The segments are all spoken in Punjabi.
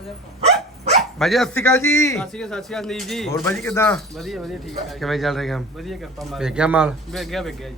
ਭਾਜੀ ਸਤਿ ਸ਼੍ਰੀ ਅਕਾਲ ਜੀ। ਸਤਿ ਸ਼੍ਰੀ ਅਕਾਲ ਸਤਿ ਸ਼੍ਰੀ ਅਕਾਲ ਸੰਦੀਪ ਜੀ। ਹੋਰ ਭਾਜੀ ਕਿਦਾਂ? ਵਧੀਆ ਵਧੀਆ ਠੀਕ ਠਾਕ। ਕਿਵੇਂ ਚੱਲ ਰਿਹਾ ਕੰਮ? ਵਧੀਆ ਕਿਰਪਾ ਮਾਰ ਵੇਖਿਆ ਮਾਲ? ਵੇਖ ਗਿਆ ਵੇਖ ਗਿਆ ਜੀ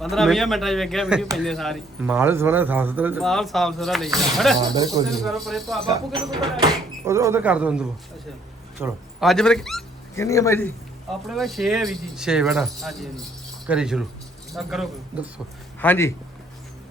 15 20 ਮਿੰਟਾਂ 'ਚ ਵੇਖ ਗਿਆ ਵੀਡੀਓ ਪੈਂਦੇ ਸਾਰੀ। ਮਾਲ ਸੋਹਣਾ ਸਾਫ਼ ਸੁਥਰਾ ਮਾਲ ਸਾਫ਼ ਸੁਥਰਾ ਲਈ ਜਾ। ਫੜ ਹਾਂ, ਬਿਲਕੁਲ ਜੀ। ਕਰੋ ਪਰੇ ਬਾਪੂ ਕਿਦੋਂ ਕੋਲ ਉਧਰ ਉਧਰ ਕਰ ਦੋ ਅੰਦਰ। ਅੱਛਾ। ਚਲੋ ਅੱਜ ਫਿਰ ਕਿੰਨੀ ਹੈ ਭਾਈ ਜੀ? ਆਪਣੇ ਕੋਲ 6 ਹੈ ਵੀ ਜੀ। 6 ਬੜਾ ਹਾਂਜੀ ਹਾਂਜੀ। ਕਰੀ ਸ਼ੁਰੂ। ਕਰੋ ਦੱਸੋ। ਹਾਂਜੀ।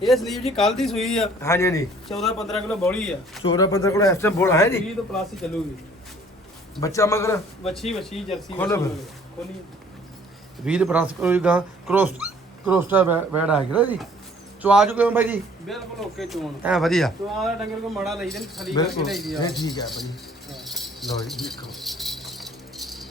ਇਹ ਸੰਦੀਪ ਜੀ ਕੱਲ ਦੀ ਸੂਈ ਆ। ਹਾਂਜੀ ਹਾਂਜੀ। 14 15 ਕਿਲੋ ਬੋਲੀ ਆ। ਚੋਰਾ ਪੰਦਰ ਕੋਲ ਇਸ ਟਾਈਮ ਬੋਲਾ ਹੈ ਜੀ? 20 ਤੋਂ ਪਲੱਸ ਹੀ ਚੱਲੂਗੀ। ਬੱਚਾ ਮਗਰ? ਵੱਛੀ ਵੱਛੀ ਜਰਸੀ ਖੋਲੋ ਫਿਰ। ਖੋਲੀ ਵੀਰ ਪ੍ਰਾਸ ਕੋਈ ਗਾ ਕ੍ਰੋਸ ਕ੍ਰੋਸਟਾ ਵੈੜ ਆ ਗਿਆ ਜੀ। ਚਵਾ ਚੁੱਕੇ ਹੋ ਭਾਈ ਜੀ? ਬਿਲਕੁਲ ਓਕੇ ਚੋਣ। ਐ ਵਧੀਆ। ਚੋਣ ਦਾ ਡੰਗਰ ਕੋ ਮਾੜਾ ਲਈ ਦੇ ਥਲੀ ਕਰਕੇ ਬਿਲਕੁਲ। ਲਈ ਦੀ ਆ। ਇਹ ਠੀਕ ਹੈ ਭਾਈ ਲਓ ਜੀ ਦੇਖੋ।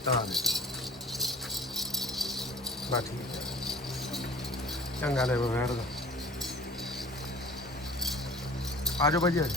ਤਾਂ ਦੇਖੋ। ਬਾ ਠੀਕ ਹੈ। ਚੰਗਾ ਲੈ ਬੈਠ ਦਾ। ਆਜੋ ਭਾਜੀ ਆਜੋ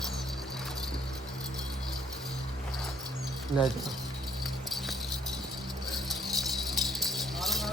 ਲੈ ਚਲੋ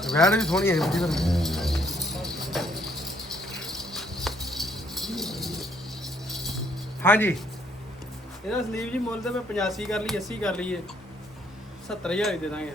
ਵੈੜ ਵੀ ਸੋਹਣੀ ਹੈ ਜੀ ਹਾਂਜੀ। ਇਹਦਾ ਸੰਦੀਪ ਜੀ ਮੁੱਲ ਤਾਂ ਮੈਂ 85 ਕਰ ਲਈ 80 ਕਰ ਲਈਏ। 70000 ਹੀ ਦੇ ਦਾਂਗੇ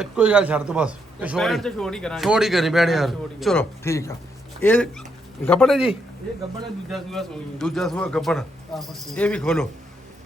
ਇੱਕੋ ਹੀ ਗੱਲ ਛੱਡ ਤੋ ਬਸ। ਇਹ ਛੋੜ ਪੈਣ ਹੀ- ਤੇ ਛੋੜ ਹੀ ਕਰਾਂਗੇ। ਛੋੜ ਹੀ ਕਰੀ ਬੈਠ ਯਾਰ। ਛੋੜ ਹੀ ਕਰੀ। ਚਲੋ ਠੀਕ ਆ। ਇਹ ਗੱਬੜ ਹੈ ਜੀ? ਇਹ ਗੱਬੜ ਦਾ ਦੂਜਾ ਸੂਆ ਸੋਈ ਦੂਜਾ ਸੂਆ ਗੱਬੜ। ਆ ਬਸ ਇਹ ਵੀ ਖੋਲੋ।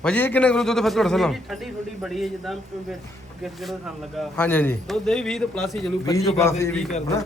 ਭਾਜੀ ਇਹ ਕਿੰਨੇ ਕਿਲੋ ਦੁੱਧ ਫਿਰ ਤੁਹਾਡੇ ਨਾਲ ਠੰਡੀ ਠੰਡੀ ਬੜੀ ਹੈ ਜਿੱਦਾਂ ਗਿਰ ਗਿਰ ਖਾਣ ਲੱਗਾ। ਹਾਂਜੀ ਹਾਂਜੀ। ਦੁੱਧ ਇਹ 20 ਤੋਂ ਪਲੱਸ ਹੀ ਚੱਲੂ 20 ਤੋਂ plus ਕਰਦੇ, ਇਹ ਵੀ, 30 ਕਰਦੇ। ਹਨਾ?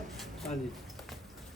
ਹਾਂਜੀ।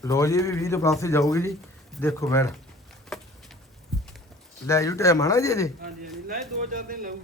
ਲੋ ਜੀ ਇਹ ਵੀ 20 ਤੋਂ ਪਲੱਸ ਹੀ ਜਾਊਗੀ ਜੀ। ਦੇਖੋ ਬੈਠ। ਲੈ ਜੂ ਟਾਈਮ ਆਣਾ ਜੀ ਇਹਦੇ? ਹਾਂਜੀ ਹਾਂਜੀ। ਲੈ ਦੋ ਚਾਰ ਦਿਨ ਲਊ।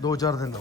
ਦੋ ਚਾਰ ਦਿਨ ਦਾ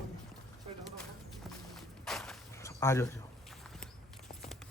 ਆ ਜਾਓ ਜੀ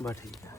ਬਾ ਠੀਕ ਹੈ।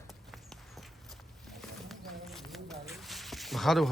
ਖਾ ਲਓ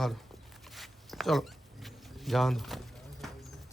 ਚਲੋ ਜਾਣ ਦੋ।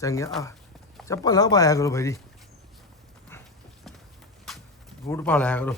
ਚੰਗਿਆ। ਆ ਚੱਪਲ ਨਾ ਪਾਇਆ ਕਰੋ ਭਾਈ ਜੀ। ਬੂਟ ਪਾ ਲਿਆ ਕਰੋ।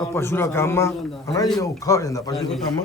ਆ ਪਸ਼ੂ ਦਾ ਕੰਮ ਆ ਹਨਾ ਜੀ ਔਖਾ ਹੋ ਜਾਂਦਾ ਪਸ਼ੂ ਦਾ ਕੰਮ।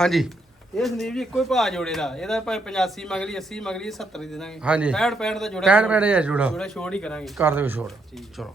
ਹਾਂਜੀ। ਇਹ ਸੰਦੀਪ ਜੀ ਇੱਕੋ ਹੀ ਭਾਅ ਜੋੜੇ ਦਾ। ਇਹਦਾ ਭਾਵੇਂ 85 ਮਗਲੀ 80 ਮਗਲੀ 70 ਦੀ ਦੇ ਦਾਂਗੇ। ਹਾਂਜੀ। 65 65 ਦਾ ਜੋੜਾ ਪੈਣ ਪੈਣੇ ਆ ਜੁੜਾ। ਜੋੜਾ ਛੋੜ ਹੀ ਕਰਾਂਗੇ। ਕਰ ਦਿਓ ਛੋੜ। ਚਲੋ।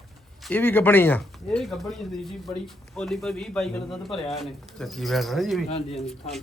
ਇਹ ਵੀ ਗੱਬਣੀ ਆ। ਇਹ ਵੀ ਗੱਬੜੀ ਸੰਦੀਪ ਜੀ ਬੜੀ ਓਲੀ ਪਰ 20 22 ਕਿਲੋ ਦੁੱਧ ਭਰਿਆ ਇਹਨੇ ਚੱਕੀ ਬੈਠ ਨਾ ਜੀ ਵੀ। ਹਾਂਜੀ ਹਾਂਜੀ ਖਾਣ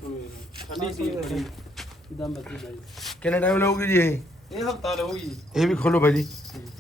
ਠੰਡੀ ਸੀ ਬੜੀ। ਮਰਜ਼ੀ ਜਾਈ ਕਿੰਨਾ ਟਾਈਮ ਲਊਗੀ ਜੀ ਇਹ? ਇਹ ਹਫਤਾ ਰਹੂਗੀ ਇਹ ਵੀ ਖੋਲੋ ਬਾਈ ਜੀ।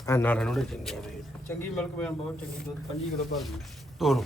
ਆ ਨਾੜਾ ਨੂੜੇ ਚੰਗੇ ਆ ਬਾਈ ਚੰਗੀ ਮਿਲਕ ਬਹੁਤ ਚੰਗੀ ਦੁੱਧ 25 ਕਿਲੋ ਭਰਦੀ ਤੋਰੋ।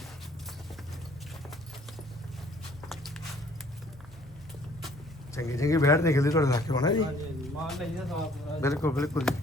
ਚੰਗੇ ਚੰਗੇ ਬੈਠ ਨਿਕਲਦੇ ਤੁਹਾਡੇ ਲੱਗੇ ਹੋਣਾ ਜੀ। ਮਾਲ ਨਹੀਂ ਦਾ ਸਾਫ਼ ਬਿਲਕੁਲ ਬਿਲਕੁਲ ਜੀ।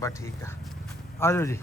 ਬਸ ਠੀਕ ਆ। ਆ ਜਾਓ ਜੀ।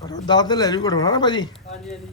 ਪਰ ਦਾਦ ਤੇ ਲੈ ਜੂ ਘੜਵਾਣਾ ਨਾ ਭਾਜੀ। ਹਾਂਜੀ ਹਾਂਜੀ।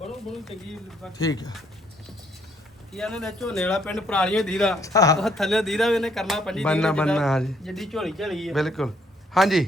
ਬੜੂ ਬੜੂ ਚੰਗੀ ਠੀਕ ਆ। ਕੀ ਆਨੇ ਨੇ ਝੋਨੇ ਵਾਲਾ ਪਿੰਡ ਪ੍ਰਾਲੀਆਂ ਦੀਦਾ। ਉਹ ਥੱਲੇ ਦੀਦਾ ਵੀ ਇਹਨੇ ਕਰਨਾ ਪੰਜੀ ਬੰਨਾ- ਬੰਨਾ, ਹਾਂਜੀ। ਜਿੱਡੀ ਝੋਲੀ ਝਲੀ ਹੈ ਬਿਲਕੁਲ। ਹਾਂਜੀ।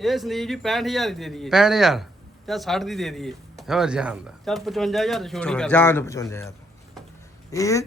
ਇਹ ਸੰਦੀਪ ਜੀ 65000 ਦੀ ਦੇ ਦਈਏ। 65000 ਜਾਂ 60 ਦੀ ਦੇ ਦਈਏ। ਹੋਰ ਜਾਨ ਦਾ। ਚੱਲ 55000 ਛੋੜ ਕਰ ਜਾਨ ਦੋ 55000 ਇਹ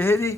ਇਹ ਜੀ।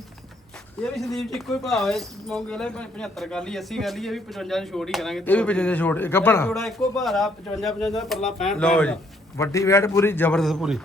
ਇਹ ਵੀ ਸੰਦੀਪ ਜੀ ਇੱਕੋ ਹੀ ਭਾਅ ਹੈ ਮੌਂਗੇ ਲੈ 75 ਕਰ ਲਈ 80 ਕਰ ਲਈ ਇਹ ਵੀ 55 ਦੀ ਛੋੜ ਹੀ ਕਰਾਂਗੇ। ਇਹ ਵੀ 55 ਛੋੜ ਇਹ ਗੱਬਣਾ। ਥੋੜਾ ਇੱਕੋ ਭਾਅ ਆ 55 55 ਪਰਲਾ 65 ਲਓ ਜੀ ਵੱਡੀ ਵੈਟ ਪੂਰੀ ਜ਼ਬਰਦਸਤ ਪੂਰੀ।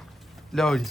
ਲਓ ਜੀ।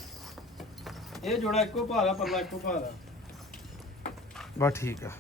ਇਹ ਜੋੜਾ ਇੱਕੋ ਭਾਅ ਆ ਪਰਲਾ ਇੱਕੋ ਭਾਅ ਬਸ ਠੀਕ ਆ।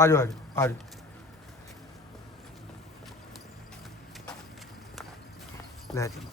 ਆ ਜਾਓ ਆ ਜਾਓ ਆ ਜਾਓ ਲੈ ਚਲੋ।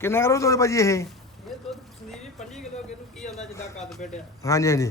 ਕਿੰਨਾ ਕਰੋ ਤੁਹਾਡੇ ਭਾਜੀ ਇਹ? ਇਹ ਦੁੱਧ ਸੰਦੀਪ ਜੀ 25 ਕਿਲੋ ਕਿਹਨੂੰ ਕੀ ਆਉਂਦਾ ਜਿੱਦਾਂ ਕੱਦ ਬੈਠਿਆ ਹਾਂਜੀ ਹਾਂਜੀ।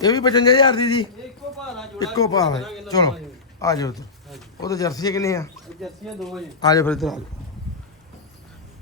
ਇਹ ਵੀ 55000 ਦੀ ਜੀ ਇੱਕੋ ਭਾਅ ਦਾ ਜੋੜਾ ਇੱਕੋ ਭਾਅ ਚਲੋ। ਆ ਜਾਓ ਉੱਧਰ। ਉਹ ਤਾਂ ਜਰਸੀਆਂ ਕਿੰਨੀਆਂ? ਇਹ ਜਰਸੀਆਂ ਦੋ ਜੀ। ਆ ਜਾਓ ਫਿਰ ਇੱਧਰ ਆ ਜਾਓ।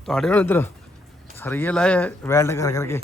ਤੁਹਾਡੇ ਹੁਣ ਇੱਧਰ ਸਰੀਏ ਲਾਏ ਆ, ਵੈਲਡ ਕਰ ਕਰਕੇ।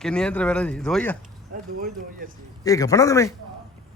ਕਿੰਨੀਆਂ ਬੈਠਾ ਜੀ ਦੋ ਹੀ ਆ? ਇਹ ਦੋ ਹੀ ਦੋ ਹੀ ਜਰਸੀ ਇਹ ਗੱਪਣਾ ਤੁਮੇ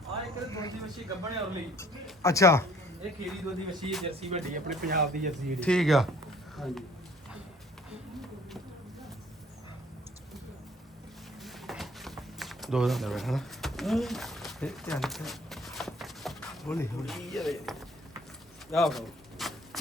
ਆ ਇੱਕ ਦੁੱਧ ਦੀ ਵੱਛੀ ਗੱਬਣੇ ਔਰ ਲਈ। ਅੱਛਾ। ਇਹ ਖੀਰੀ ਦੀ ਵੱਛੀ ਹੈ ਜਰਸੀ ਵੱਡੀ ਆਪਣੇ ਪੰਜਾਬ ਦੀ ਜਰਸੀ ਜਿਹੜੀ। ਠੀਕ ਆ। ਹਾਂਜੀ। ਦੋ ਦਾ ਅੰਦਰ ਬੈਠਾ ਨਾ। ਇਹ ਧਿਆਨ ਹੌਲੀ ਆਹ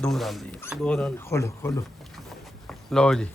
ਦੋ ਦਾ ਦੀ ਆ। ਦੋ ਦੰਦ ਖੋਲੋ ਖੋਲੋ। ਲਓ ਜੀ।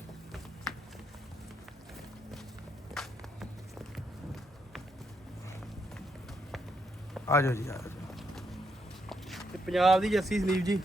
ਆ ਜਾਓ ਜੀ ਆ ਜਾਓ ਤੇ ਪੰਜਾਬ ਦੀ ਜਰਸੀ ਸੰਦੀਪ ਜੀ?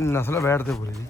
ਨਸਲ ਬੈਠ ਤੇ ਪੂਰੀ ਜੀ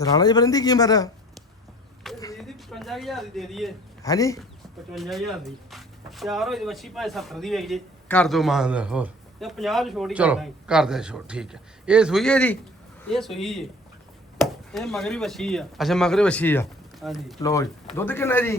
ਰਾਣਾ ਜੀ ਫਿਰ ਇਹਦੀ ਕੀਮਤ ਇਹ ਸਰੀਰ ਦੀ 55000 ਦੀ ਦੇ ਦਈਏ। ਹੈ ਜੀ 55000 ਦੀ। ਤਿਆਰ ਹੋਈ ਦੀ ਵੱਛੀ ਭਾਵੇਂ 70 ਦੀ ਵੇਚ ਜੇ। ਕਰ ਦੋ ਮਾਨ ਹੋਰ। ਤੇ 50 ਦੀ ਛੋਟੀ ਚਲੋ ਕਰ ਦੇ ਛੋੜ ਠੀਕ ਹੈ। ਇਹ ਸੂਈ ਹੈ ਜੀ? ਇਹ ਜੇ। ਇਹ ਮਗਰੀ ਵੱਛੀ ਆ। ਅੱਛਾ ਮਗਰੇ ਵਸੀ ਆ। ਹਾਂਜੀ। ਲੋ ਜੀ ਦੁੱਧ ਕਿੰਨਾ ਜੀ?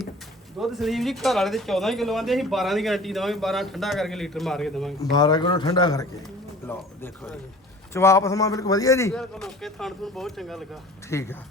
ਦੁੱਧ ਸਲੀਮ ਜੀ ਘਰ ਵਾਲੇ ਦੇ 14 ਕਿਲੋ ਆਂਦੇ ਅਸੀਂ 12 ਦੀ ਗਾਰੰਟੀ ਦੇਵਾਂਗੇ 12 ਠੰਡਾ ਕਰਕੇ ਲੀਟਰ ਮਾਰ ਕੇ ਦੇਵਾਂਗੇ। 12 ਕਿਲੋ ਠੰਡਾ ਕਰਕੇ। ਲਓ ਦੇਖੋ ਜੀ। ਚਵਾਪ ਸਮਾਂ ਬਿਲਕੁਲ ਵਧੀਆ ਜੀ। ਬਿਲਕੁਲ ਓਕੇ ਥਣ ਥਣ ਬਹੁਤ ਚੰਗਾ ਲੱਗਾ। ਠੀਕ ਆ।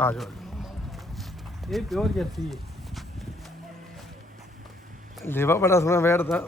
ਆ ਜਾਓ ਇਹ ਪਿਓਰ ਜਰਸੀ ਹੈ। ਲੇਵਾ ਬੜਾ ਸੋਹਣਾ ਬੈਠਦਾ।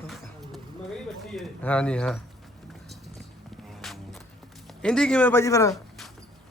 ਮਗਰੀ ਹੈ। ਹਾਂਜੀ ਹਾਂ। ਇਹਦੀ ਕਿਵੇਂ ਭਾਜੀ ਫਿਰ?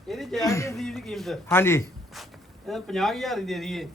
ਇਹਦੀ ਜਾਇਜ਼ ਦੀ ਕੀਮਤ। ਹਾਂਜੀ ਇਹ 50000 ਦੀ ਦੇ ਦਈਏ।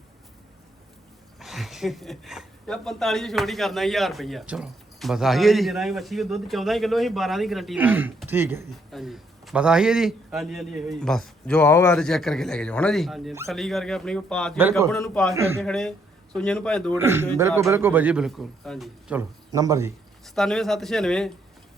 ਜਾਂ 45 ਦੀ ਛੋਟੀ ਕਰਨਾ 1000 ਰੁਪਈਆ। ਚਲੋ ਬਸ ਆਹੀ ਹੈ ਜੀ। ਦੇਣਾ ਵੱਛੀ ਦਾ ਦੁੱਧ 14 ਕਿਲੋ ਅਸੀਂ 12 ਦੀ ਗਾਰੰਟੀ ਦੇਵਾਂਗੇ ਠੀਕ ਹੈ ਜੀ। ਹਾਂਜੀ। ਬਸ ਆਹੀ ਹੈ ਜੀ। ਹਾਂਜੀ ਹਾਂਜੀ ਇਹੋ ਹੀ। ਬਸ ਜੋ ਆਓ ਆ ਚੈੱਕ ਕਰਕੇ ਲੈ ਕੇ ਜਾਓ ਹਨਾ ਜੀ? ਹਾਂਜੀ ਥੱਲੀ ਕਰਕੇ ਆਪਣੀ ਕੋ ਪਾਸ ਜੀ ਬਿਲਕੁਲ। ਕੱਪੜਾਂ ਨੂੰ ਪਾਸ ਕਰਕੇ ਖੜੇ ਸੁਈਆਂ ਨੂੰ ਭਾਵੇਂ ਦੋ ਡੇ ਬਿਲਕੁਲ ਬਿਲਕੁਲ ਭਾਜੀ ਬਿਲਕੁਲ। ਹਾਂਜੀ। ਚਲੋ ਨੰਬਰ ਜੀ। 97796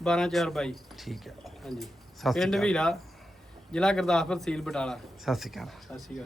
12422 ਠੀਕ ਹੈ। ਹਾਂਜੀ। ਸਤਿ ਸ਼੍ਰੀ ਪਿੰਡ ਅਕਾਲ। ਵੀਰਾ ਜ਼ਿਲ੍ਹਾ ਗੁਰਦਾਸਪੁਰ ਤਹਿਸੀਲ ਬਟਾਲਾ। ਸਤਿ ਸ਼੍ਰੀ ਅਕਾਲ। ਸਤਿ ਸ਼੍ਰੀ ਅਕਾਲ।